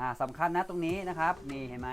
อ่าสำคัญนะตรงนี้นะครับ นี่เห็นไหม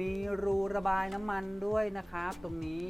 มีรูระบายน้ำมันด้วยนะครับตรงนี้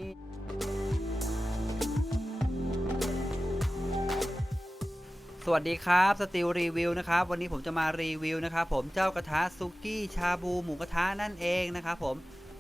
สวัสดีครับสติลรีวิวนะครับวันนี้ผมจะมารีวิวนะครับผมเจ้ากระทะซุกี้ชาบูหมูกระทะนั่นเองนะครับผม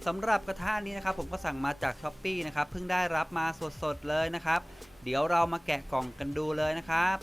สำหรับกระทะนี้นะครับผมก็สั่งมาจากช้อปปีนะครับเพิ่งได้รับมาสดๆเลยนะครับ เดี๋ยวเรามาแกะกล่องกันดูเลยนะครับ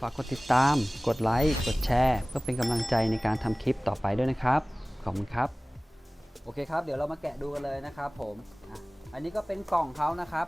ฝากกดติดตาม กดไลค์ กดแชร์ เพื่อเป็นกำลังใจในการทำคลิปต่อไปด้วยนะครับ ขอบคุณครับ โอเคครับ เดี๋ยวเรามาแกะดูกันเลยนะครับผมอะอันนี้ก็เป็นกล่องเขานะครับ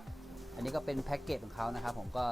อันนี้ก็เป็นแพ็กเกจของเขานะครับ ผมก็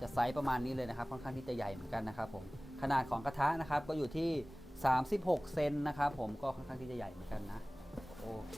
จะไซส์ประมาณนี้เลยนะครับ ค่อนข้างที่จะใหญ่เหมือนกันนะครับผม ขนาดของกระทะนะครับ ก็อยู่ที่ 36 เซนนะครับ ผม ก็ค่อนข้างที่จะใหญ่เหมือนกันนะ โอเค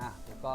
อะเดี๋ยวก็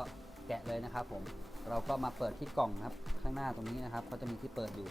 แกะเลยนะครับ ผม เราก็มาเปิดที่กล่องนะครับ ข้างหน้าตรงนี้นะครับ ก็จะมีที่เปิดอยู่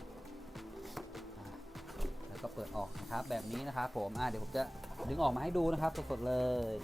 แล้วก็เปิดออกนะครับ แบบนี้นะครับผมอะเดี๋ยวผมจะดึงออกมาให้ดูนะครับสดๆเลย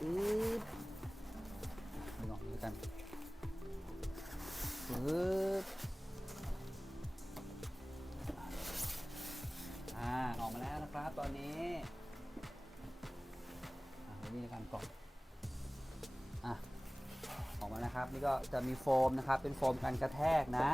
ปึ๊บดึงออกนี้กันปึ๊บอ่าออกมาแล้วนะครับตอนนี้อ่านี่การกล่องอะออกมานะครับนี่ก็จะมีโฟมนะครับเป็นโฟมกันกระแทกนะ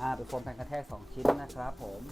อ่าเป็นโฟมกันกระแทก 2 ชิ้นนะครับผม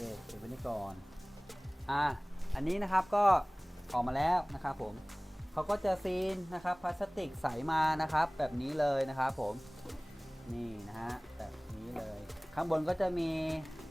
เคเก็บไว้นี่ก่อน อ่า อันนี้นะครับก็ออกมาแล้วนะครับผมเขาก็จะซีนนะครับพลาสติกใสมานะครับ แบบนี้เลยนะครับผมนี่นะฮะแบบนี้เลย ข้างบนก็จะมี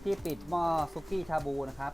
ที่ปิดหม้อซุกี้ชาบูนะครับ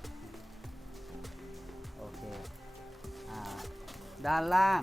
โอเคอ่าด้านล่าง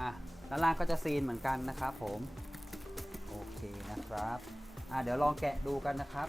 อะด้านล่างก็จะซีนเหมือนกันนะครับผมโอเคนะครับอ่าเดี๋ยวลองแกะดูกันนะครับ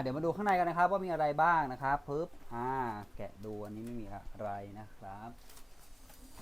เดี๋ยวมาดูข้างในกันนะครับว่ามีอะไรบ้างนะครับปึ๊บอ่าแกะดูอันนี้ไม่มีอะไรนะครับ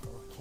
โอเค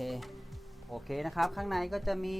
โอเคนะครับ ข้างในก็จะมี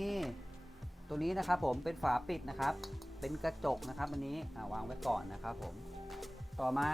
ตัวนี้นะครับ ผมเป็นฝาปิดนะครับ เป็นกระจกนะครับ อันนี้อ่าวางไว้ก่อนนะครับผมต่อมา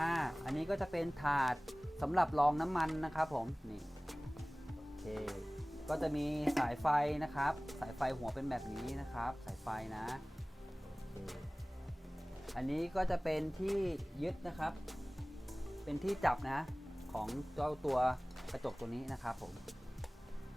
อันนี้ก็จะเป็นถาดสำหรับรองน้ำมันนะครับ ผมนี่โอเคก็จะมีสายไฟนะครับ สายไฟหัวเป็นแบบนี้นะครับ สายไฟนะโอเค อันนี้ก็จะเป็นที่ยึดนะครับ เป็นที่จับนะของเจ้าตัวกระจกตัวนี้นะครับผม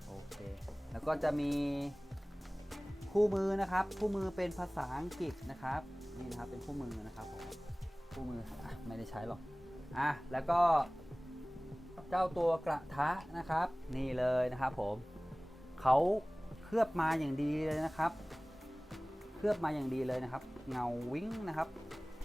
โอเคแล้วก็จะมีคู่มือนะครับคู่มือเป็นภาษาอังกฤษนะครับนี่นะครับเป็นคู่มือนะครับผมคู่มืออไม่ได้ใช้หรอกอะแล้วก็เจ้าตัวกระทะนะครับ นี่เลยนะครับผมเขาเคลือบมาอย่างดีเลยนะครับ ลือบมาอย่างดีเลยนะครับ เงาวิ้งนะครับ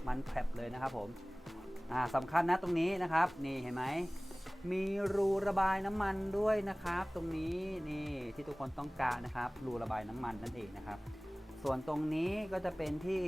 มันแผลบเลยนะครับผมอ่าสำคัญนะตรงนี้นะครับ นี่เห็นไหมมีรูระบายน้ำมันด้วยนะครับ ตรงนี้นี่ที่ทุกคนต้องการนะครับ รูระบายน้ำมันนั่นเองนะครับ ส่วนตรงนี้ก็จะเป็นที่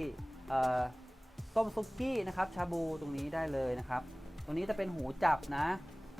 ต้มซุกี้นะครับ ชาบูตรงนี้ได้เลยนะครับ ตรงนี้จะเป็นหูจับนะ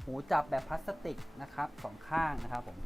หูจับแบบพลาสติกนะครับสองข้างนะครับผม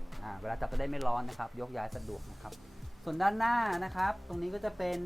เวลาจับจะได้ไม่ร้อนนะครับ ยกย้ายสะดวกนะครับ ส่วนด้านหน้านะครับ ตรงนี้ก็จะเป็น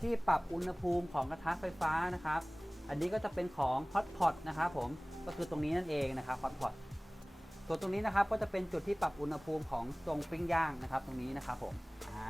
ที่ปรับอุณหภูมิของกระทะไฟฟ้านะครับ อันนี้ก็จะเป็นของ Hot Pot นะครับผมก็คือตรงนี้นั่นเองนะครับ Hot Pot ตัวตรงนี้นะครับก็จะเป็นจุดที่ปรับอุณหภูมิของตรงปิ้งย่างนะครับ ตรงนี้นะครับผมอ่า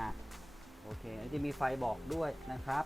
โอเคจะมีไฟบอกด้วยนะครับ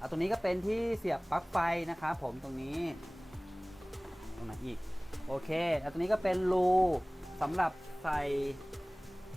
อะตรงนี้ก็เป็นที่เสียบปลั๊กไฟนะครับผมตรงนี้ ตรงไหนอีกโอเคแล้วตรงนี้ก็เป็นรูสำหรับใส่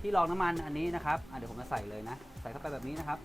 ที่รองน้ำมันอันนี้นะครับเดี๋ยวผมจะใส่เลยนะ ใส่เข้าไปแบบนี้นะครับ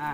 อ่า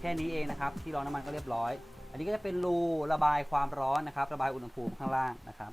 แค่นี้เองนะครับ ที่รองน้ำมันก็เรียบร้อย อันนี้ก็จะเป็นรูระบายความร้อนนะครับ ระบายอุณหภูมิข้างล่างนะครับ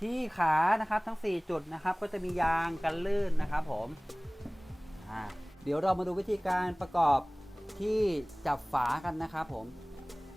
ที่ขานะครับทั้ง 4 จุดนะครับ ก็จะมียางกันลื่นนะครับ ผมอ่าเดี๋ยวเรามาดูวิธีการประกอบที่จับฝากันนะครับ ผม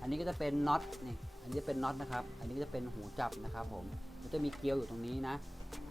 อันนี้ก็จะเป็นน็อตนี่ อันนี้จะเป็นน็อตนะครับ อันนี้ก็จะเป็นหูจับนะครับผมมันจะมีเกลียวอยู่ตรงนี้นะ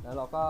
แล้วเราก็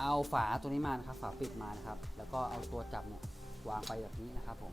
เอาฝาตัวนี้มานะครับ ฝาปิดมานะครับ แล้วก็เอาตัวจับเนี่ยวางไปแบบนี้นะครับผม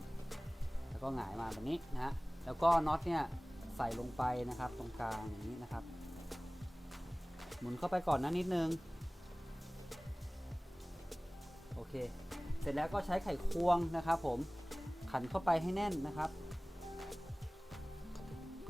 แล้วก็หงายมาแบบนี้นะฮะ แล้วก็น็อตเนี่ยใส่ลงไปนะครับ ตรงกลางอย่างนี้นะครับ หมุนเข้าไปก่อนนะนิดนึง โอเค เสร็จแล้วก็ใช้ไขควงนะครับ ผม ขันเข้าไปให้แน่นนะครับ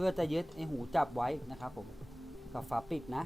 พื่อจะยึดไอหูจับไว้นะครับผมกับฝาปิดนะ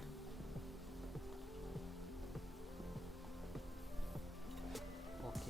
โอเค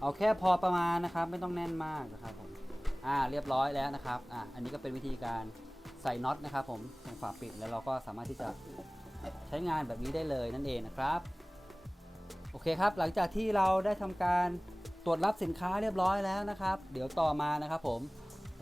เอาแค่พอประมาณนะครับ ไม่ต้องแน่นมากนะครับผมอ่าเรียบร้อยแล้วนะครับอ่าอันนี้ก็เป็นวิธีการใส่น็อตนะครับผมตรงฝาปิดแล้วเราก็สามารถที่จะใช้งานแบบนี้ได้เลยนั่นเองนะครับโอเคครับ หลังจากที่เราได้ทำการตรวจรับสินค้าเรียบร้อยแล้วนะครับ เดี๋ยวต่อมานะครับผม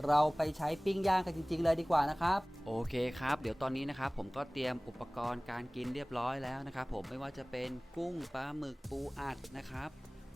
เราไปใช้ปิ้งย่างกันจริง ๆ เลยดีกว่านะครับ โอเคครับ เดี๋ยวตอนนี้นะครับผมก็เตรียมอุปกรณ์การกินเรียบร้อยแล้วนะครับผมไม่ว่าจะเป็นกุ้งปลาหมึกปูอัดนะครับ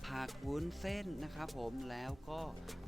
ผักวุ้นเส้นนะครับผมแล้วก็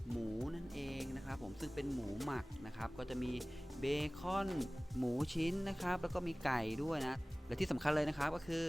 หมูนั่นเองนะครับผมซึ่งเป็นหมูหมักนะครับก็จะมีเบคอนหมูชิ้นนะครับแล้วก็มีไก่ด้วยนะและที่สำคัญเลยนะครับก็คือ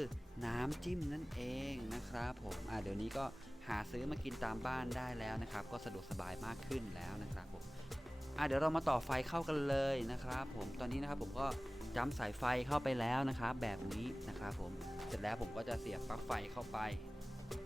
น้ำจิ้มนั่นเองนะครับผมอ่าเดี๋ยวนี้ก็หาซื้อมากินตามบ้านได้แล้วนะครับ ก็สะดวกสบายมากขึ้นแล้วนะครับผม อ่าเดี๋ยวเรามาต่อไฟเข้ากันเลยนะครับผมตอนนี้นะครับผมก็จ้ำสายไฟเข้าไปแล้วนะครับแบบนี้นะครับผมเสร็จแล้วผมก็จะเสียบปลั๊กไฟเข้าไป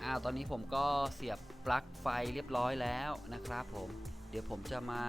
อ้าวตอนนี้ผมก็เสียบปลั๊กไฟเรียบร้อยแล้วนะครับผมเดี๋ยวผมจะมา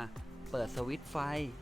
เปิดสวิตช์ไฟ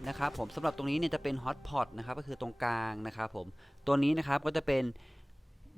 นะครับผมสำหรับตรงนี้เนี่ยจะเป็นฮอตพอตนะครับก็คือตรงกลางนะครับผมตัวนี้นะครับก็จะเป็น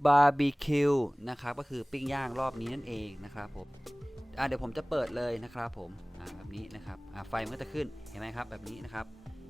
บาร์บีคิวนะครับก็คือปิ้งย่างรอบนี้นั่นเองนะครับผม อ่าเดี๋ยวผมจะเปิดเลยนะครับผมอ่าแบบนี้นะครับอ่าไฟมันก็จะขึ้นเห็นไหมครับแบบนี้นะครับ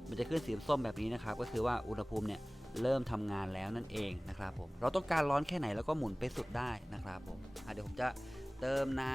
มันจะขึ้นสีส้มแบบนี้นะครับก็คือว่าอุณหภูมิเนี่ยเริ่มทำงานแล้วนั่นเองนะครับผมเราต้องการร้อนแค่ไหนแล้วก็หมุนไปสุดได้นะครับผมอะเดี๋ยวผมจะเติมน้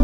ำ